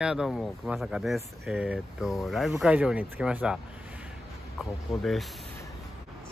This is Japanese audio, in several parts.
いやどうも熊坂です。えー、っとライブ会場に着きました。ここです。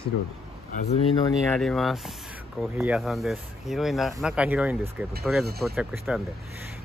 白安曇野にあります。コーヒー屋さんです。広いな中広いんですけどとりあえず到着したんで。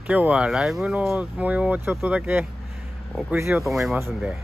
今日はライブの模様をちょっとだけお送りしようと思いますんで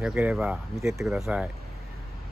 よければ見ていってください。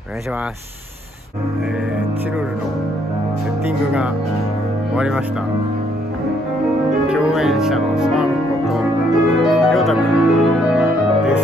お願いします。えー、チロルのセッティングが終わりました。共演者のりょうたくんです。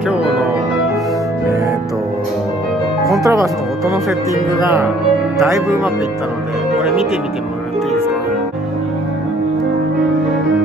今日のえっ、とコントラバスの音のセッティングがだいぶうまくいったのでこれ見てみてもらっていいですか？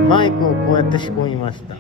マイクをこうやって仕込みました。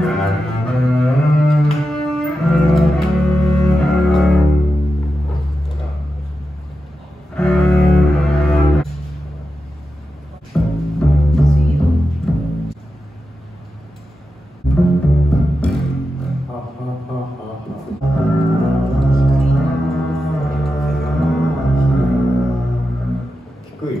低い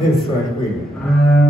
ベースは低い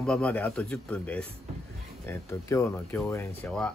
本番まであと10分です。えー、っと今日の共演者は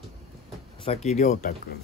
佐々木亮太くん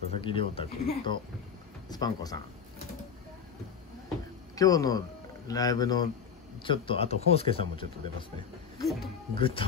佐々木亮太くんとスパンコさん。今日のライブのちょっとあとホウスケさんもちょっと出ますね。グッと。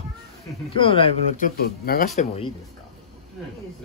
今日のライブのちょっと流してもいいですか？いいです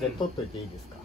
じゃあ撮っといていいですか？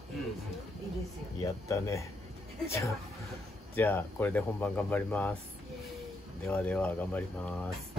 やったね。じゃあこれで本番頑張りますではでは頑張ります。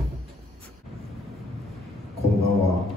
こんばんは。はい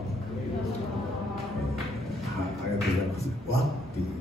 ありがとうございます。わっていう。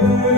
っ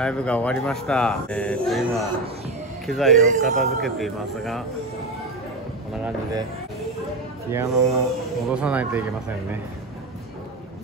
ライブが終わりました。えっ、と今機材を片付けていますがこんな感じでピアノも戻さないといけませんね。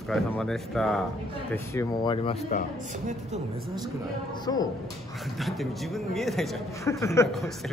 お疲れ様でした。撤収も終わりました。そうやって撮るの珍しくない？そう。だって自分見えないじゃん。どんだっ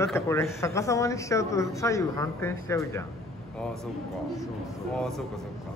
てこれ逆さまにしちゃうと左右反転しちゃうじゃん。ああそっか。そうそう。ああそっかそっか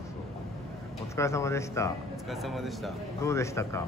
お疲れ様でした。お疲れ様でした。どうでしたか？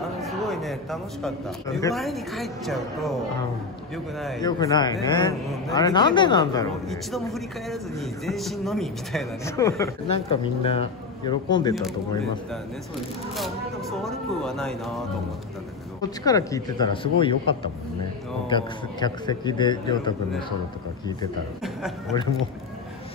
あのすごいね楽しかった。うんで我に帰っちゃうとよくないよくないね。うんうん。あれなんでなんだろうね。一度も振り返らずに全身のみみたいなね。なんかみんな喜んでたと思います。そうです。でもそう悪くはないなと思ってたんだけど。こっちから聞いてたらすごい良かったもんね。客客席で亮太君のソロとか聞いてたら。俺も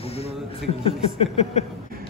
僕の責任です。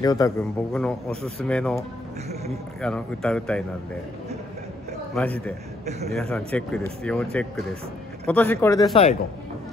亮太君僕のおすすめのあの歌うたいなんで。マジで。皆さんチェックです。要チェックです。今年これで最後。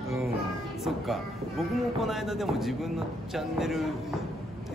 うん。そっか。僕もこの間でも自分のチャンネル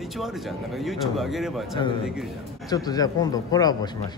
一応あるじゃん。なんか YouTube 上げればチャンネルできるじゃん、ちょっとじゃあ今度コラボしましょ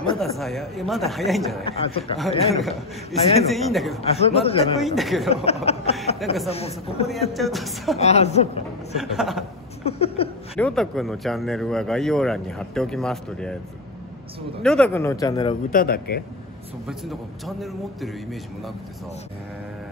う。まださやまだ早いんじゃない？あそっか。あ 早い全然いいんだけど。あそういうことじゃない全くいいんだけど。なんかさもうさここでやっちゃうとさ。ああそっか。そっか。亮太君のチャンネルは概要欄に貼っておきますとりあえず。そうだ亮太君のチャンネルは歌だけ？そう別にだからチャンネル持ってるイメージもなくてさ。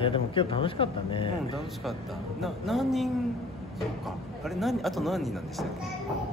いやでも今日楽しかったね、うん楽しかった。な何人そうか。あれ何あと何人なんでしたっけ？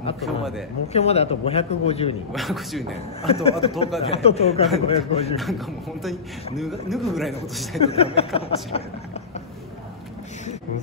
目標まで。目標まであと550人。550年あとあと10日で。あと10日で550なんかもう本当に脱が脱ぐぐらいのことしないとダメかもしれない。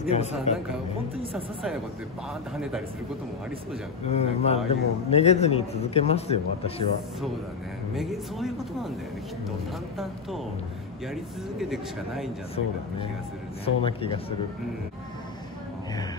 でもさなんか本当にさ些細なことでバーンって跳ねたりすることもありそうじゃん。うんまあでもめげずに続けますよ私は。そうだね。めげそういうことなんだよねきっと。淡々とやり続けていくしかないんじゃないかって気がね。するね。そうな気がする。うん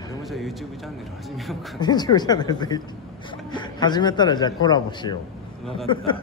俺もじゃあ YouTube チャンネル始めようかな。YouTube チャンネルぜひ始めたらじゃあコラボしよ分かった。分か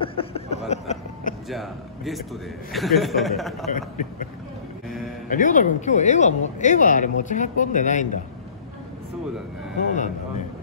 った。じゃあゲストで。うゲストで。え亮太君今日絵はも絵はあれ持ち運んでないんだ。そうだね。そうなんだね。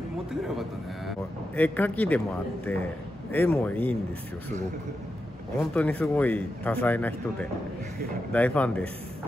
あ持ってくればよかったね。絵描きでもあって絵もいいんですよすごく。本当にすごい多彩な人で。大ファンです。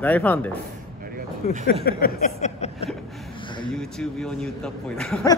大ファンです。ありがとうございます YouTube 用に言ったっぽいな。お疲ど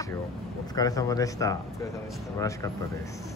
うしようお疲れ様でした。れ様でした。素晴らしかったです。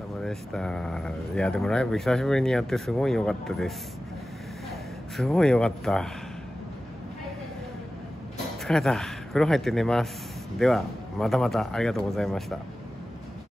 お疲れ様でした。いやでもライブ久しぶりにやってすごい良かったです。すごい良かった。疲れた。風呂入って寝ます。ではまたまたありがとうございました